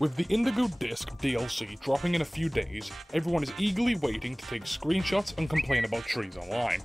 With the Indigo Disk DLC dropping in a few days, everyone is eagerly waiting to take screenshots and complain about trees online.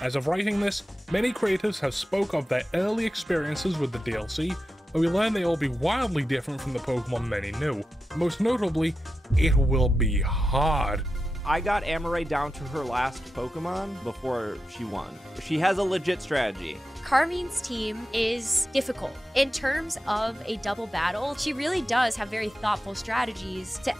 As of writing this, many creators have spoke of their early experiences with the DLC, but we learn they will be wildly different from the Pokemon many knew. Most notably, it will be hard. I got Amarys down to her last Pokemon before she won. She has a legit strategy. Carmine's team is difficult. In terms of a double battle, she really does have very thoughtful strategies to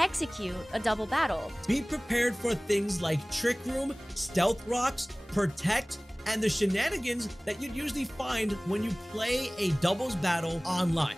execute a double battle. Be prepared for things like Trick Room, Stealth Rocks, Protect, and the shenanigans that you'd usually find when you play a doubles battle online.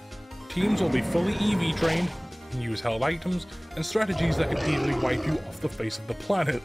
Teams will be fully EV trained, can use held items, and strategies that can easily wipe you off the face of the planet.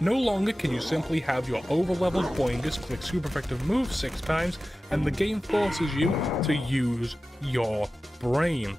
No longer can you simply have your overleveled Boingus click super effective moves 6 times and the game forces you to use your brain.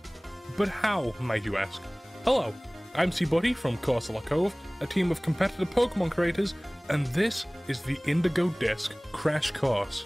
But how, might you ask? Hello, I'm C-Buddy from Corsola Cove, a team of competitive Pokemon creators, and this is the Indigo Disk Crash Course.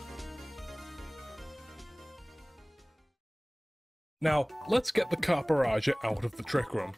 Now, let's get the Carparaja out of the Trick Room.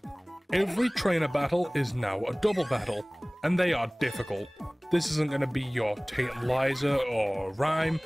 Every trainer battle is now a double battle, and they are difficult. This isn't going to be your Tantalizer or Rhyme.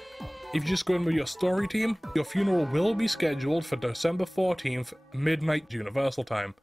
If you just go in with your story team, your funeral will be scheduled for December 14th, midnight Universal Time.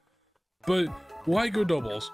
But why go doubles?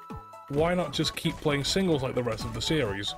Why not just keep playing singles like the rest of the series?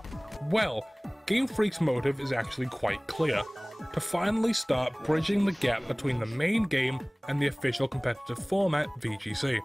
Well, Game Freak's motive is actually quite clear. To finally start bridging the gap between the main game and the official competitive format VGC.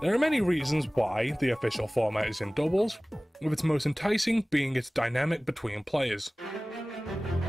There are many reasons why the official format is in doubles, with its most enticing being its dynamic between players.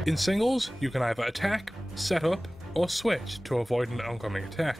In singles, you can either attack, set up, or switch to avoid an oncoming attack.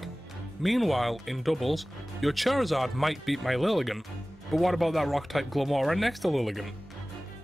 Meanwhile, in doubles, your Charizard might beat my Lilligant, but what about that rock-type Glimmora next to Lilligant?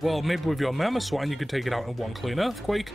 Well, maybe with your Mamoswine you could take it out in one clean Earthquake,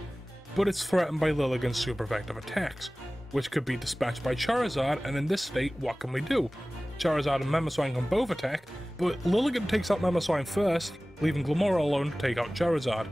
but it's threatened by Lilligant's super effective attacks, which could be dispatched by Charizard, and in this state, what can we do? Charizard and Mamoswine can both attack, but Lilligant takes out Mamoswine first, leaving Glimmora alone to take out Charizard.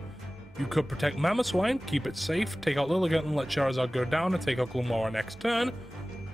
You could protect Mamoswine, keep it safe, take out Lilligant and let Charizard go down and take out Glimmora next turn,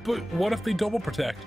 but what if they double protect?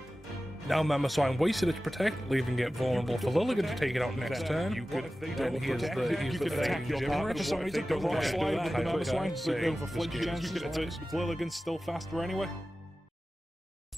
Now Mamoswine wasted its protect, leaving it vulnerable for Lilligant to take it out next turn. You could then he is the he's the fading gibberish. For some reason, the rock slide with the Mamoswine, but go for flinch chances. Lilligant's still faster anyway.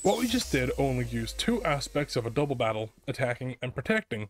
What we just did only used two aspects of a double battle, attacking and protecting.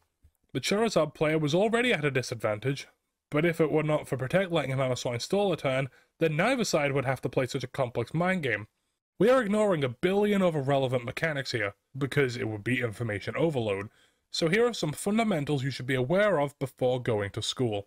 The Charizard player was already at a disadvantage, but if it were not for Protect letting Mamoswine stall a turn, then neither side would have to play such a complex mind game. We are ignoring a billion of irrelevant mechanics here, because it would be information overload, so here are some fundamentals you should be aware of before going to school.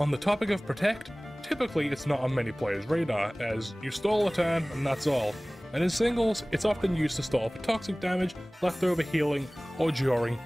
On the topic of Protect, typically it's not on many players' radar, as you stall a turn and that's all. And in singles, it's often used to stall for toxic damage, leftover healing, or during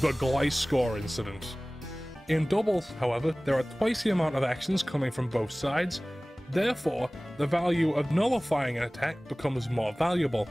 the Gliscor incident. In doubles, however, there are twice the amount of actions coming from both sides, therefore, the value of nullifying an attack becomes more valuable,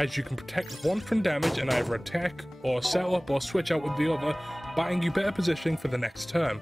as you can protect one from damage and either attack, or set up or switch out with the other, buying you better positioning for the next turn.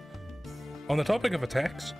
On the topic of attacks,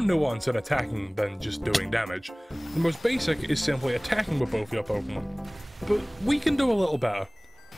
more nuance in attacking than just doing damage. The most basic is simply attacking with both your Pokemon. But we can do a little better.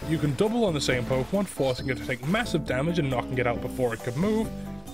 You can double on the same Pokemon, forcing it to take massive damage and knocking it out before it could move,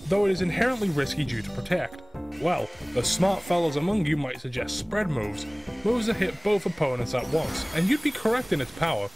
though it is inherently risky due to protect. Well, the smart fellows among you might suggest spread moves, moves that hit both opponents at once, and you'd be correct in its power.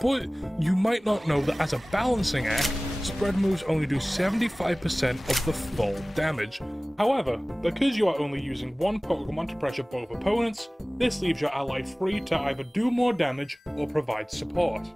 But you might not know that as a balancing act, spread moves only do 75% of the full damage. However, because you are only using one Pokemon to pressure both opponents, this leaves your ally free to either do more damage or provide support.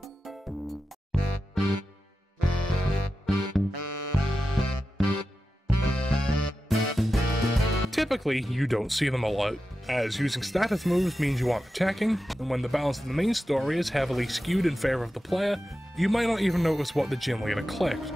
Typically, you don't see them a lot, as using status moves means you aren't attacking, and when the balance of the main story is heavily skewed in favor of the player, you might not even notice what the gym leader clicked.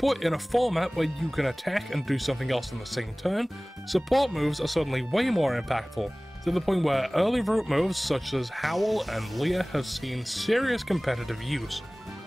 But in a format where you can attack and do something else in the same turn, support moves are suddenly way more impactful, to the point where early root moves such as Howl and Leer have seen serious competitive use.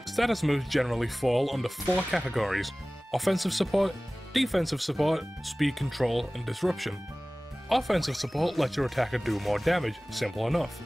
Status moves generally fall under four categories offensive support, defensive support, speed control, and disruption. Offensive support lets your attacker do more damage, simple enough.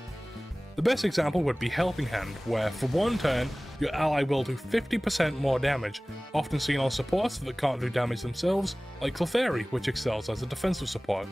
The best example would be Helping Hand, where for one turn, your ally will do 50% more damage, often seen on supports that can't do damage themselves, like Clefairy, which excels as a defensive support.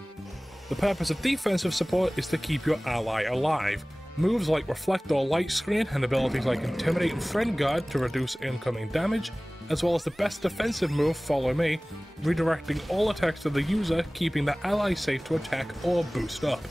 The purpose of defensive support is to keep your ally alive. Moves like Reflect or Light Screen and abilities like Intimidate and Friend Guard to reduce incoming damage, as well as the best defensive move, Follow Me, redirecting all attacks to the user, keeping the ally safe to attack or boost up.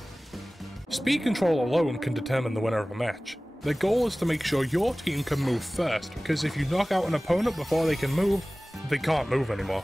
Speed control alone can determine the winner of a match. The goal is to make sure your team can move first, because if you knock out an opponent before they can move, they can't move anymore.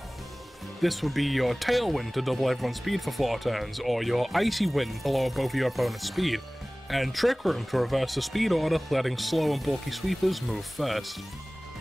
This would be your Tailwind to double everyone's speed for 4 turns, or your Icy Wind to lower both of your opponent's speed, and Trick Room to reverse the speed order, letting slow and bulky sweepers move first.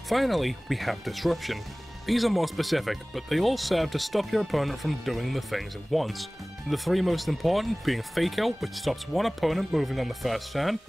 Finally, we have Disruption. These are more specific, but they all serve to stop your opponent from doing the things at once, the three most important being Fake Out, which stops one opponent moving on the first turn,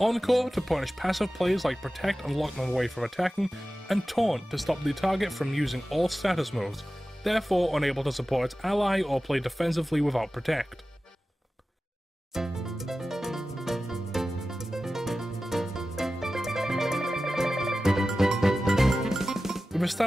Encore to punish passive plays like Protect and lock them away from attacking, and Taunt to stop the target from using all status moves, therefore unable to support its ally or play defensively without Protect.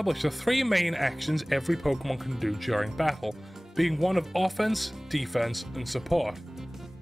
We've the three main actions every Pokemon can do during battle, being one of offense, defense, and support.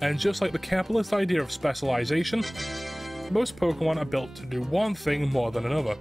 And just like the capitalist idea of specialization, most Pokemon are built to do one thing more than another,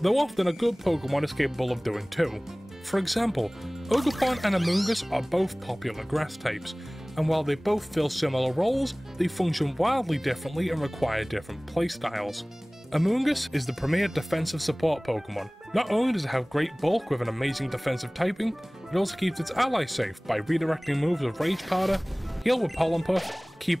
though often a good Pokemon is capable of doing two. For example, Ogerpon and Amoonguss are both popular grass types, and while they both fill similar roles, they function wildly differently and require different playstyles. Amoonguss is the premier defensive support Pokemon. Not only does it have great bulk with an amazing defensive typing, it also keeps its allies safe by redirecting moves with Rage Powder, heal with Pollen Puff, keep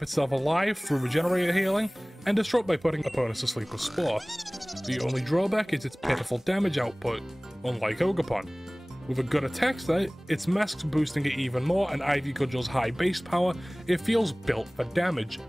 itself alive through Regenerator healing, and disrupt by putting opponents to sleep with Spore. The only drawback is its pitiful damage output, unlike Ogerpon. With a good attack stat, its masks boosting it even more and Ivy Cudgel's high base power, it feels built for damage.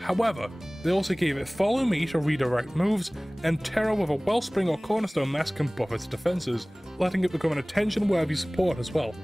However, they also gave it Follow Me to redirect moves, and Tera with a Wellspring or Cornerstone mask can buff its defenses, letting it become an attention-worthy support as well.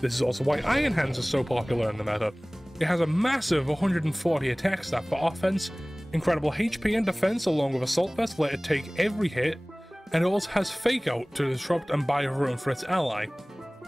This is also why Iron Hands are so popular in the meta. It has a massive 140 attack stat for offense, incredible HP and defense along with Assault Vest let it take every hit, and it also has Fake Out to disrupt and buy a room for its ally.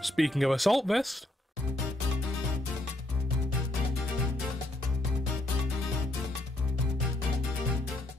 Speaking of Assault Vest,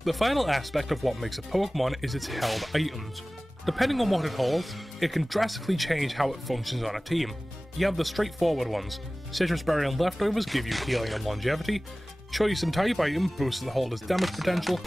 The final aspect of what makes a Pokemon is its held items. Depending on what it holds, it can drastically change how it functions on a team. You have the straightforward ones. Sitrus Berry and Leftovers give you healing and longevity. Choice and Type item boosts the holder's damage potential.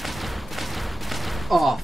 Oh,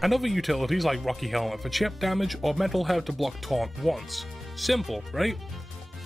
And other utilities like Rocky Helmet for chip damage or Mental Herb to block Taunt once. Simple, right?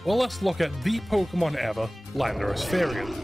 Well, let's look at the Pokemon ever, Landorus Therian.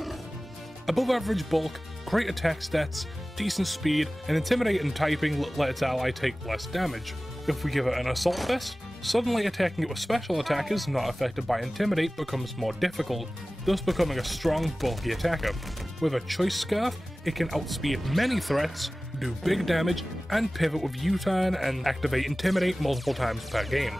Above average bulk, great attack stats, decent speed, and intimidating typing let its ally take less damage. If we give it an Assault Vest, suddenly attacking it with special attackers not affected by Intimidate becomes more difficult, thus becoming a strong, bulky attacker. With a Choice Scarf, it can outspeed many threats, do big damage, and pivot with U-turn and activate Intimidate multiple times per game.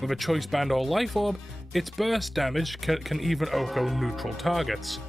With a Choice Band or Life Orb, its burst damage ca- can even OHKO neutral targets.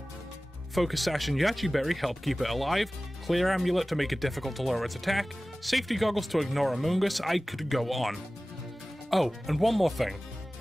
Focus Sash and Yache Berry help keep it alive, Clear Amulet to make it difficult to lower its attack, Safety Goggles to ignore Amoonguss, I could go on. Oh, and one more thing.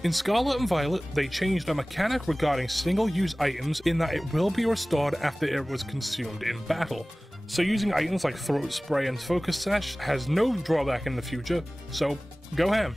In Scarlet and Violet, they changed a mechanic regarding single-use items in that it will be restored after it was consumed in battle. So using items like Throat Spray and Focus Sash has no drawback in the future, so go ham.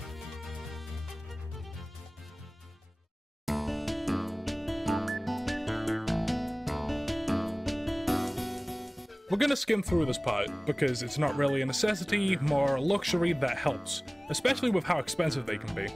We're gonna skim through this part, because it's not really a necessity, more a luxury that helps, especially with how expensive they can be.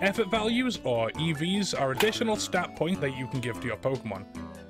Effort values, or EVs, are additional stat point that you can give to your Pokemon.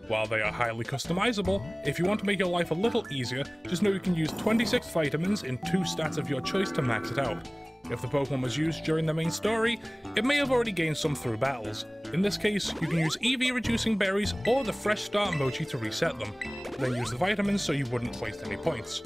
While they are highly customizable, if you want to make your life a little easier, just know you can use 26 vitamins in two stats of your choice to max it out. If the Pokemon was used during the main story, it may have already gained some through battles. In this case, you can use EV reducing berries or the fresh start mochi to reset them, then use the vitamins so you wouldn't waste any points.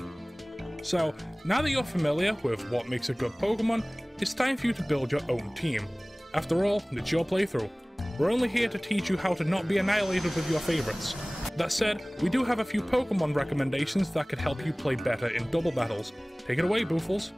So, now that you're familiar with what makes a good Pokemon, it's time for you to build your own team. After all, it's your playthrough. We're only here to teach you how to not be annihilated with your favorites. That said, we do have a few Pokemon recommendations that could help you play better in double battles. Take it away, Boofles.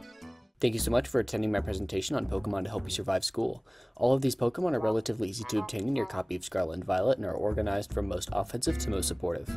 Thank you so much for attending my presentation on Pokemon to help you survive school. All of these Pokemon are relatively easy to obtain in your copy of Scarlet and Violet and are organized from most offensive to most supportive.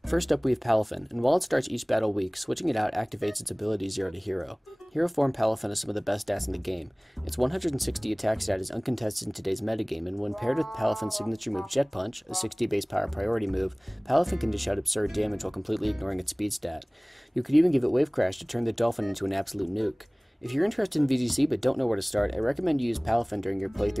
First up we have Palafin, and while it starts each battle weak, switching it out activates its ability 0 to Hero. Hero form Palafin is some of the best stats in the game. Its 160 attack stat is uncontested in today's metagame, and when paired with Palafin's signature move Jet Punch, a 60 base power priority move, Palafin can dish out absurd damage while completely ignoring its speed stat. You could even give it Wave Crash to turn the Dolphin into an absolute nuke. If you're interested in VGC but don't know where to start, I recommend you use Palafin during your playthrough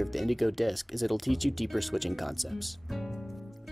of the Indigo Disk, as it'll teach you deeper switching concepts.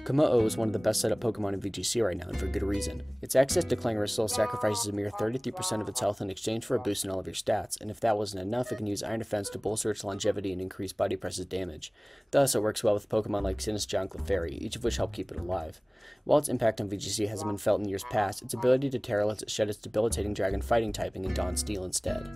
Kommo-o is one of the best set up Pokemon in VGC right now, and for good reason. Its access to Clangorous sacrifices a mere 33% of its health in exchange for a boost in all of your stats, and if that wasn't enough, it can use Iron Defense to bolster its longevity and increase body press's damage. Thus, it works well with Pokemon like Sinistcha and Clefairy, each of which help keep it alive. While its impact on VGC hasn't been felt in years past, its ability to Tera lets it shed its debilitating Dragon Fighting typing and don Steel instead.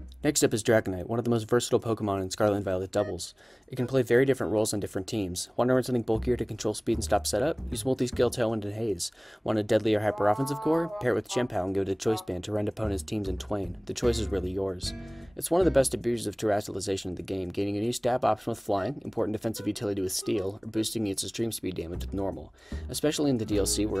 Next up is Dragonite, one of the most versatile Pokemon in Scarlet and Violet doubles. It can play very different roles on different teams. Want to run something bulkier to control speed and stop setup? Use multiscale Tailwind and Haze. Want a deadlier hyper-offensive core? Pair it with Chien-Pao and give it a choice band to rend opponents' teams in twain. The choice is really yours. It's one of the best abuses of terastallization in the game, gaining a new stab option with flying, important defensive utility with steel, or boosting its extreme speed damage with normal. Especially in the DLC where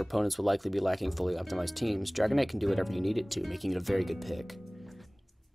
opponents will likely be lacking fully optimized teams, Dragonite can do whatever you need it to, making it a very good pick.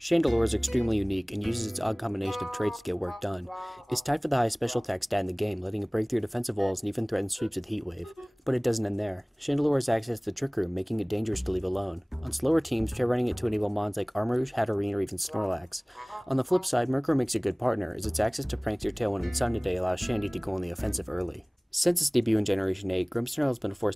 Chandelure is extremely unique and uses its odd combination of traits to get work done. It's tied for the highest special attack stat in the game, letting it break through defensive walls and even threaten sweeps with Heat Wave. But it doesn't end there. Chandelure has access to the Trick Room, making it dangerous to leave alone. On slower teams, try running it to enable mons like Armarouge, Hatterene, or even Snorlax. On the flip side, Murkrow makes a good partner, as its access to Prankster, Tailwind, and Sunny Day allows Shandy to go on the offensive early. Since its debut in Generation 8, Grimmsnarl has been a force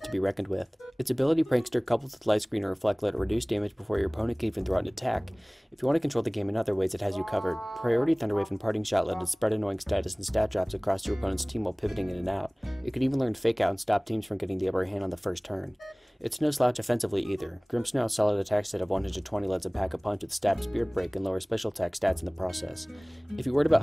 to be reckoned with. Its ability Prankster coupled with Light Screen or Reflect let it reduce damage before your opponent can even throw out an attack. If you want to control the game in other ways, it has you covered. Priority Thunderwave and Parting Shot let it spread annoying status and stat drops across your opponent's team while pivoting in and out. It could even learn Fake Out and stop teams from getting the upper hand on the first turn. It's no slouch offensively either. Grimmsnarl's solid attack set of 120 lets it pack a punch with stab Spirit Break and lower special attack stats in the process. If you're worried about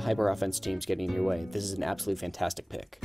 hyper offense teams getting in your way, this is an absolutely fantastic pick.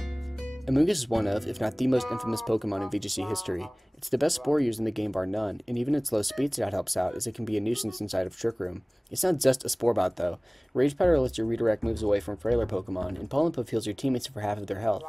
Amoonguss is one of, if not the most infamous Pokemon in VGC history. It's the best Spore used in the game bar none, and even its low speed stat helps out as it can be a nuisance inside of Trick Room. It's not just a Spore bot though. Rage Powder lets you redirect moves away from frailer Pokemon, and Pollen Puff heals your teammates for half of their health.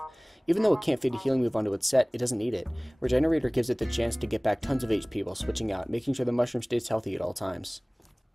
Even though it can't fit a healing move onto its set, it doesn't need it. Regenerator gives it the chance to get back tons of HP while switching out, making sure the mushroom stays healthy at all times.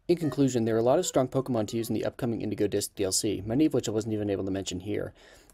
In conclusion, there are a lot of strong Pokemon to use in the upcoming Indigo Disk DLC, many of which I wasn't even able to mention here.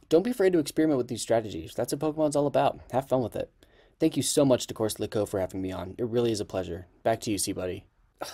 Don't be afraid to experiment with these strategies. That's what Pokemon's all about. Have fun with it. Thank you so much to Corsola for having me on. It really is a pleasure. Back to you, C-Buddy.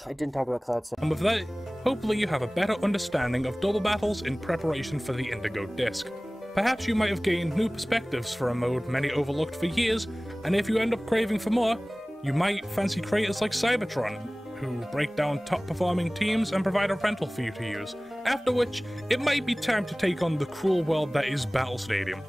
I didn't talk about Cloud And with that, hopefully you have a better understanding of double battles in preparation for the Indigo Disk. Perhaps you might have gained new perspectives for a mode many overlooked for years, and if you end up craving for more, you might fancy creators like Cybertron, who break down top performing teams and provide a rental for you to use, after which it might be time to take on the cruel world that is Battle Stadium.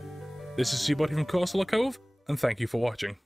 This is C-Buddy from Corsola Cove, and thank you for watching.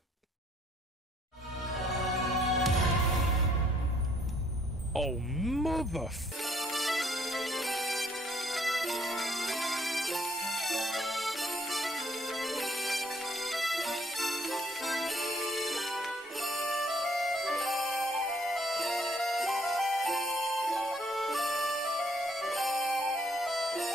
Oh, mother